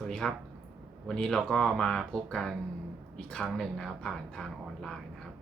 สวัสดีครับ วันนี้เราก็มาพบกันอีกครั้งหนึ่งนะครับ ผ่านทางออนไลน์นะครับ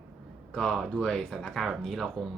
ก็ด้วยสถานการณ์แบบนี้เราคง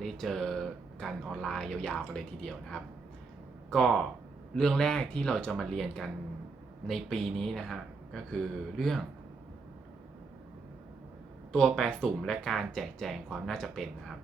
ได้เจอกันออนไลน์ยาวๆกันเลยทีเดียวนะครับ ก็เรื่องแรกที่เราจะมาเรียนกันในปีนี้นะฮะก็คือเรื่อง ตัวแปรสุ่มและการแจกแจงความน่าจะเป็นนะครับ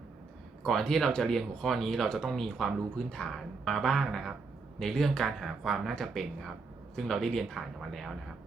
ก่อนที่เราจะเรียนหัวข้อนี้เราจะต้องมีความรู้พื้นฐานมาบ้างนะครับในเรื่องการหาความน่าจะเป็นนะครับ ซึ่งเราได้เรียนผ่านมาแล้วนะครับ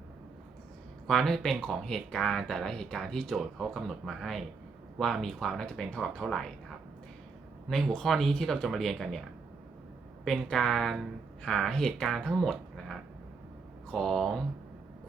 ความน่าจะเป็นของเหตุการณ์ แต่ละเหตุการณ์ที่โจทย์เขากำหนดมาให้ ว่ามีความน่าจะเป็นเท่ากับเท่าไหร่นะครับ ในหัวข้อนี้ที่เราจะมาเรียนกันเนี่ยเป็นการหาเหตุการณ์ทั้งหมดนะฮะของ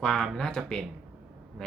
ความน่าจะเป็นใน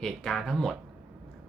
เหตุการณ์ทั้งหมด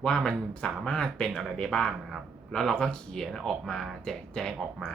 ว่ามันสามารถเป็นอะไรได้บ้างนะครับ แล้วเราก็เขียนออกมาแจกแจงออกมา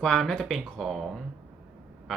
ความน่าจะเป็นของอ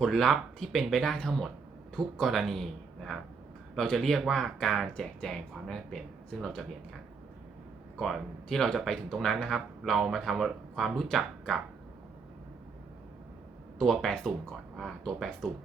ผลลัพธ์ที่เป็นไปได้ทั้งหมดทุกกรณีนะครับ เราจะเรียกว่าการแจกแจงความน่าเป็น ซึ่งเราจะเรียนกัน ก่อนที่เราจะไปถึงตรงนั้นนะครับ เรามาทำความรู้จักกับตัวแปรสุ่มก่อนว่าตัวแปรสุ่ม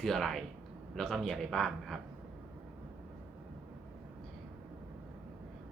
คืออะไร แล้วก็มีอะไรบ้างนะครับ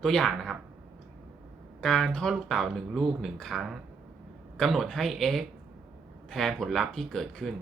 ตัวอย่างนะครับ การทอดลูกเต่าหนึ่งลูกหนึ่งครั้งกำหนดให้ x แทนผลลัพธ์ที่เกิดขึ้น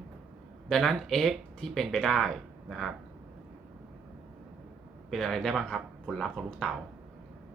ดังนั้น x ที่เป็นไปได้นะครับ เป็นอะไรได้บ้างครับ ผลลัพธ์ของลูกเต่า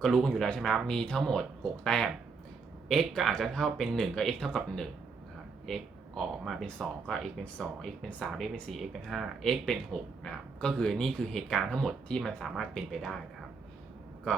ก็รู้กันอยู่แล้วใช่ไหมครับ มีทั้งหมด 6 แต้ม x ก็อาจจะเท่าเป็น 1 ก็ x เท่ากับ1นะครับ x ออกมาเป็น 2 ก็ x เป็น 2 x เป็น 3 x เป็น 4 x เป็น 5 x เป็น 6 นะครับ ก็คือนี่คือเหตุการณ์ทั้งหมดที่มันสามารถเป็นไปได้นะครับ ก็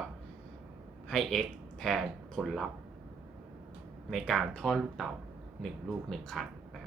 ให้ x แทนผลลัพธ์ ในการทอดลูกเต่า1 ลูก 1ครั้งนะครับ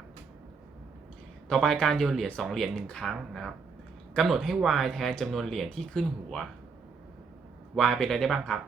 ต่อไปการโยนเหรียญ2เหรียญ1ครั้งนะครับกำหนดให้ y แทนจำนวนเหรียญที่ขึ้นหัว y เป็นอะไรได้บ้างครับ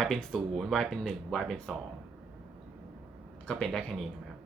y เป็น 0 y เป็น 1 y เป็น 2 ก็เป็นได้แค่นี้นะครับ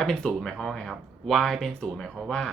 y เป็น 0 หมายความว่าไงครับ y เป็น 0 หมายความว่า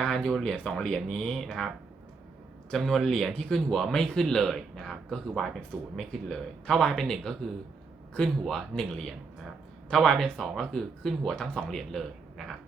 การโยนเหรียญ2เหรียญนี้นะครับจำนวนเหรียญที่ขึ้นหัวไม่ขึ้นเลยนะครับ ก็คือ y เป็น 0 ไม่ขึ้นเลย ถ้า y เป็น 1 ก็คือขึ้นหัว 1 เหรียญนะครับ ถ้า y เป็น 2 ก็คือขึ้นหัวทั้ง 2 เหรียญเลยนะครับ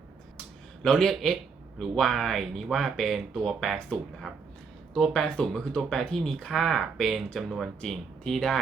เราเรียก x หรือ y นี้ว่าเป็นตัวแปรสุ่มนะครับ ตัวแปรสุ่มก็คือตัวแปรที่มีค่าเป็นจำนวนจริงที่ได้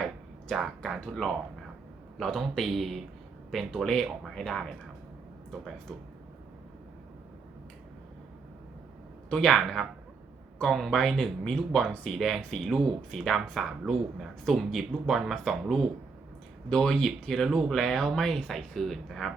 จากการทดลองนะครับ เราต้องตีเป็นตัวเลขออกมาให้ได้นะครับ ตัวแปรสุ่มตัวอย่างนะครับ กล่องใบหนึ่งมีลูกบอลสีแดงสีลูก สีดำสามลูกนะสุ่มหยิบลูกบอลมาสองลูก โดยหยิบทีละลูกแล้วไม่ใส่คืนนะครับ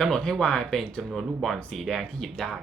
กำหนดให้ y เป็นจำนวนลูกบอลสีแดงที่หยิบได้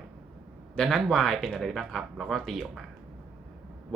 ดังนั้น y เป็นอะไรบ้างครับ เราก็ตีออกมา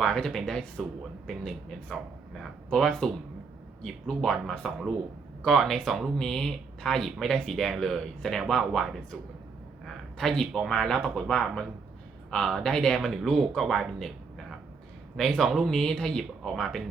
y ก็จะเป็นได้ 0 เป็น 1 เป็น 2 นะครับ เพราะว่าสุ่มหยิบลูกบอลมา 2 ลูก ก็ใน 2 ลูกนี้ถ้าหยิบไม่ได้สีแดงเลย แสดงว่า y เป็น0อ่าถ้าหยิบออกมาแล้วปรากฏว่ามันได้แดงมา 1 ลูกก็ y เป็น 1 นะครับ ใน 2 ลูกนี้ถ้าหยิบออกมาเป็น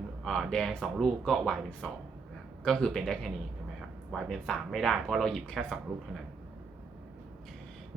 แดง 2 ลูกก็ y เป็น2นะครับก็คือเป็นได้แค่นี้ถูกไหมครับ y เป็น 3 ไม่ได้เพราะเราหยิบแค่ 2 ลูกเท่านั้น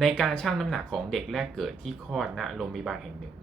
ในการชั่งน้ำหนักของเด็กแรกเกิดที่คลอดณโรงพยาบาลแห่งหนึ่ง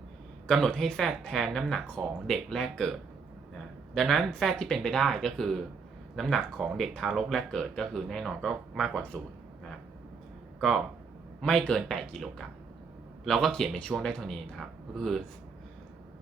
กำหนดให้แซดแทนน้ำหนักของเด็กแรกเกิดนะดังนั้นแซดที่เป็นไปได้ก็คือ น้ำหนักของเด็กทารกแรกเกิดก็คือแน่นอนก็มากกว่าศูนย์นะครับก็ไม่เกิน 8 กิโลกรัมเราก็เขียนเป็นช่วงได้เท่านี้นะครับก็คือ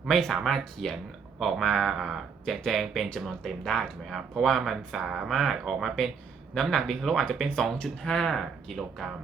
ไม่สามารถเขียนออกมาแจกแจงเป็นจำนวนเต็มได้ถูกไหมครับเพราะว่ามันสามารถออกมาเป็น น้ำหนักเด็กทารกอาจจะเป็น 2.5 กิโลกรัม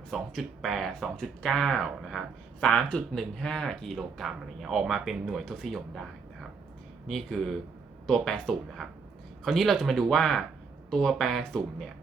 2.8 2.9 นะครับ3.15 กิโลกรัมอะไรเงี้ย ออกมาเป็นหน่วยทศนิยมได้นะครับ นี่คือตัวแปรสุ่มนะครับ คราวนี้เราจะมาดูว่าตัวแปรสุ่มเนี่ย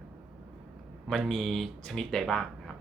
มันมีชนิดใดบ้างนะครับ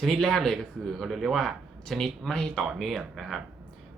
ชนิดแรกเลยก็คือเขาเรียกว่า ชนิดไม่ต่อเนื่องนะครับ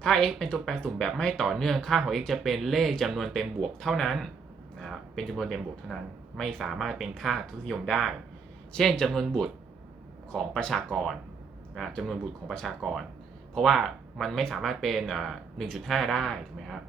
ถ้า x เป็นตัวแปรสุ่มแบบไม่ต่อเนื่อง ค่าของ x จะเป็นเลขจำนวนเต็มบวกเท่านั้นนะครับ เป็นจำนวนเต็มบวกเท่านั้น ไม่สามารถเป็นค่าทศนิยมได้ เช่นจำนวนบุตรของประชากรนะจำนวนบุตรของประชากร เพราะว่ามันไม่สามารถเป็นอ่า1.5ได้ถูกไหมครับ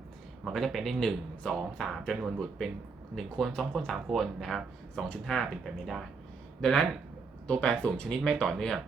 มันก็จะเป็นได้1 2 3จำนวนบุตรเป็น1คน2คน3คนนะครับ2.5เป็นไปไม่ได้ ดังนั้นตัวแปรสุ่มชนิดไม่ต่อเนื่อง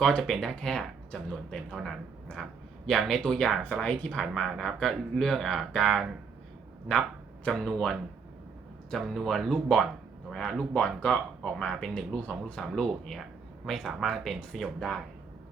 ก็จะเป็นได้แค่จำนวนเต็มเท่านั้นนะครับ อย่างในตัวอย่างสไลด์ที่ผ่านมานะครับ ก็เรื่องอการนับจำนวน จำนวนลูกบอลถูกไหมฮะลูกบอลก็ออกมาเป็น 1 ลูก 2 ลูก 3 ลูกอย่างเงี้ยไม่สามารถเป็นทศนิยมได้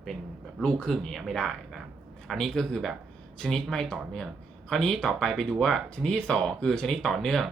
เป็นแบบลูกครึ่งอย่างเงี้ยไม่ได้นะครับอันนี้ก็คือแบบชนิดไม่ต่อเนื่อง คราวนี้ต่อไปไปดูว่าชนิดที่ 2 คือชนิดต่อเนื่อง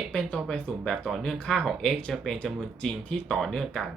x เป็นตัวแปรสุ่มแบบต่อเนื่องค่าของ x จะเป็นจำนวนจริงที่ต่อเนื่องกัน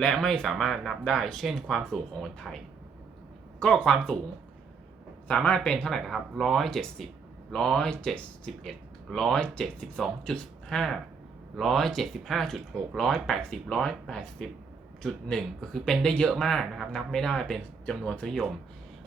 และไม่สามารถนับได้ เช่น ความสูงของคนไทย ก็ความสูงสามารถเป็นเท่าไหร่นะครับร้อยเจ็ดสิบร้อยเจ็ดสิบเอ็ด ร้อยเจ็ดสิบสองจุดห้าร้อยเจ็ดสิบห้าจุดหกร้อยแปดสิบร้อยแปดสิบจุดหนึ่งก็คือเป็นได้เยอะมากนะครับ นับไม่ได้เป็นจำนวนทศนิยม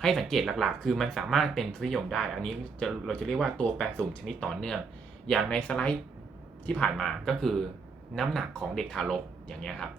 ให้สังเกตหลักๆ คือมันสามารถเป็นทศนิยมได้ อันนี้จะเราจะเรียกว่าตัวแปรสุ่มชนิดต่อเนื่อง อย่างในสไลด์ที่ผ่านมาก็คือน้ำหนักของเด็กทารกอย่างเงี้ยครับ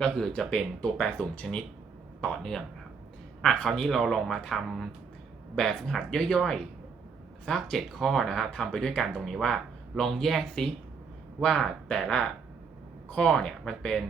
ก็คือจะเป็นตัวแปรสุ่มชนิดต่อเนื่องครับอะคราวนี้เราลองมาทำแบบฝึกหัดย่อยๆ สักเจ็ดข้อนะครับทำไปด้วยกันตรงนี้ว่า ลองแยกซิว่าแต่ละข้อเนี่ยมันเป็น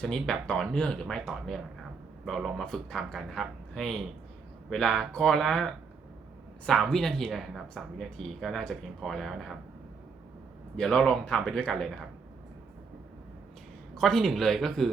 ชนิดแบบต่อเนื่องหรือไม่ต่อเนื่องนะครับ เราลองมาฝึกทำกันนะครับ ให้เวลาข้อละ 3 วินาทีนะครับ 3 วินาทีก็น่าจะเพียงพอแล้วนะครับ เดี๋ยวเราลองทำไปด้วยกันเลยนะครับ ข้อที่ 1 เลยก็คือ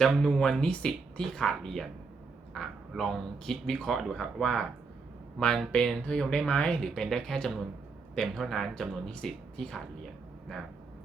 จำนวนนิสิตที่ขาดเรียนอลองคิดวิเคราะห์ดูครับว่า มันเป็นทศนิยมได้ไหมหรือเป็นได้แค่จำนวนเต็มเท่านั้นจำนวนนิสิตที่ขาดเรียนนะ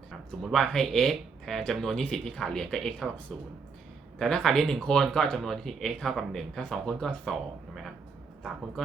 ครับสมมุติว่าให้ x แทนจำนวนนิสิตที่ขาดเรียนก็ x เท่ากับ0แต่ถ้าขาดเรียน1คนก็จำนวนนิสิต x เท่ากับ 1 ถ้า 2 คนก็2ใช่ไหมครับสามคนก็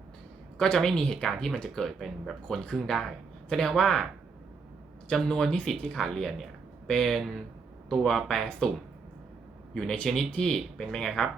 3 ก็จะไม่มีเหตุการณ์ที่มันจะเกิดเป็นแบบคนครึ่งได้ แสดงว่าจำนวนนิสิตที่ขาดเรียนเนี่ยเป็นตัวแปรสุ่ม อยู่ในชนิดที่เป็นไงครับ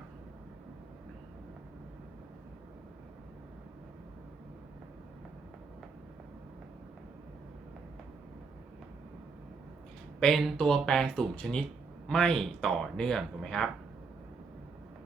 เป็นตัวแปรสุ่มชนิดไม่ต่อเนื่องถูกไหมครับ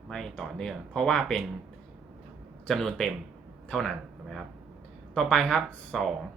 ไม่ต่อเนื่อง เพราะว่าเป็นจำนวนเต็มเท่านั้นถูกไหมครับ ต่อไปครับ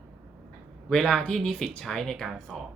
2 เวลาที่นิสิตใช้ในการสอบ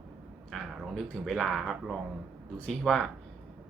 อ่าลองนึกถึงเวลาครับ ลองดูซิว่า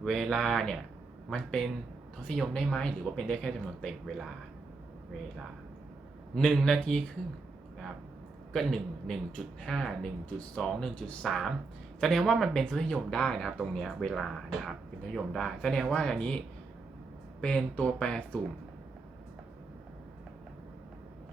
เวลาเนี่ยมันเป็นทศนิยมได้ไหมหรือว่าเป็นได้แค่จำนวนเต็มเวลาเวลา 1 นาทีครึ่งนะครับ ก็ 1 1.5 1.2 1.3 แสดงว่ามันเป็นทศนิยมได้นะครับ ตรงเนี้ยเวลานะครับ เป็นทศนิยมได้ แสดงว่าอันนี้เป็นตัวแปรสุ่ม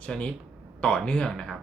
ชนิดต่อเนื่องนะครับ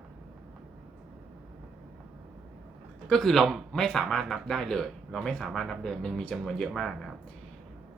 ก็คือเราไม่สามารถนับได้เลย เราไม่สามารถนับเดินมันมีจำนวนเยอะมากนะครับ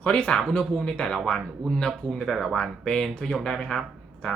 ข้อที่ 3 อุณหภูมิในแต่ละวัน อุณหภูมิในแต่ละวัน เป็นทศนิยมได้ไหมครับ36.5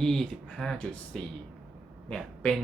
25.4 เนี่ยเป็น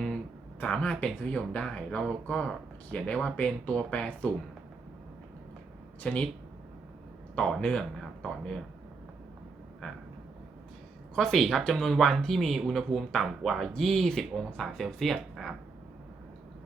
สามารถเป็นทศนิยมได้ เราก็เขียนได้ว่าเป็นตัวแปรสุ่ม ชนิดต่อเนื่องนะครับต่อเนื่องอข้อ 4 ครับจำนวนวันที่มีอุณหภูมิต่ำกว่า 20 องศาเซลเซียสนะครับ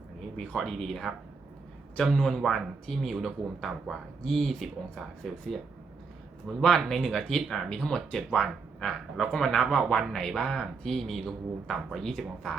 อันนี้วิเคราะห์ดีๆนะครับจำนวนวันที่มีอุณหภูมิต่ำกว่า 20 องศาเซลเซียส มมติว่าใน1อาทิตย์อ่ามีทั้งหมด 7 วันอ่าเราก็มานับว่าวันไหนบ้างที่มีอุณหภูมิต่ำกว่า 20 องศา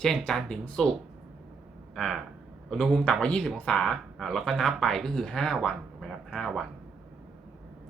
เช่นจันทร์ถึงศุกร์อ่าอุณหภูมิต่ำกว่า 20 องศาอ่าเราก็นับไปก็คือ 5 วันถูกไหมครับ5วัน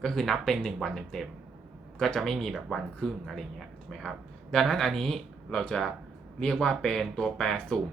ก็คือนับเป็น 1 วันเต็มๆก็จะไม่มีแบบวันครึ่งอะไรเงี้ยถูกไหมครับ ดังนั้นอันนี้เราจะเรียกว่าเป็นตัวแปรสุ่ม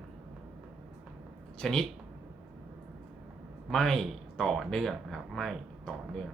ชนิด ไม่ต่อเนื่องนะครับ ไม่ต่อเนื่อง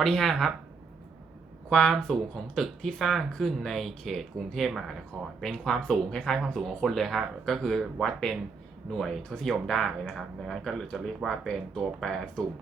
ข้อที่ 5 ครับ ความสูงของตึกที่สร้างขึ้นในเขตกรุงเทพมหานคร เป็นความสูงคล้ายๆ ความสูงของคนเลยครับก็คือวัดเป็นหน่วยทศนิยมได้นะครับดังนั้นก็จะเรียกว่าเป็นตัวแปรสุ่ม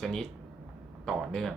ชนิดต่อเนื่อง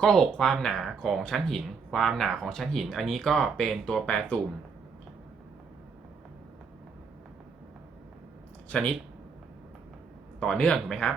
ข้อ 6 ความหนาของชั้นหิน ความหนาของชั้นหิน อันนี้ก็เป็นตัวแปรสุ่ม ชนิด ต่อเนื่องถูกไหมครับ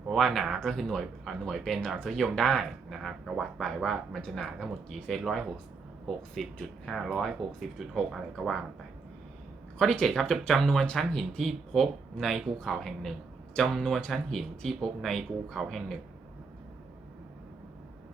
เพราะว่าหนาก็คือหน่วยหน่วยเป็นทศนิยมได้นะครับก็วัดไปว่ามันจะหนาทั้งหมดกี่เซนร้อยหกสิบจุดห้าร้อยหกสิบจุดหกอะไรก็ว่ากันไป ข้อที่ 7 ครับจำนวนชั้นหินที่พบในภูเขาแห่งหนึ่งจำนวนชั้นหินที่พบในภูเขาแห่งหนึ่ง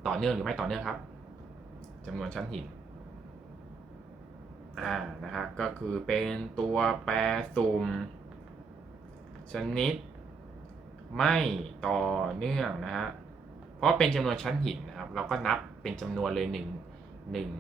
ต่อเนื่องหรือไม่ต่อเนื่องครับจำนวนชั้นหินอ่านะฮะก็คือเป็นตัวแปรสุ่มชนิด ไม่ต่อเนื่องนะฮะเพราะเป็นจำนวนชั้นหินนะครับ เราก็นับเป็นจำนวนเลย1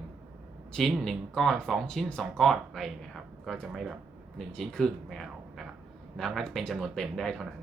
1ชิ้นหนึ่งก้อนสองชิ้นสองก้อนอะไรอย่างเงี้ยครับ ก็จะไม่แบบหนึ่งชิ้นครึ่งไม่เอานะครับนะก็จะเป็นจำนวนเต็มได้เท่านั้น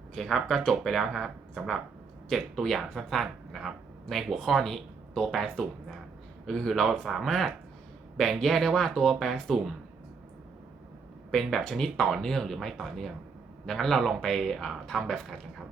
โอเคครับก็จบไปแล้วครับสำหรับ 7 ตัวอย่างสั้นๆนะครับ ในหัวข้อนี้ตัวแปรสุ่มนะครับก็คือเราสามารถแบ่งแยกได้ว่าตัวแปรสุ่ม เป็นแบบชนิดต่อเนื่องหรือไม่ต่อเนื่อง ดังนั้นเราลองไปทำทำแบบฝึกหัดกันครับ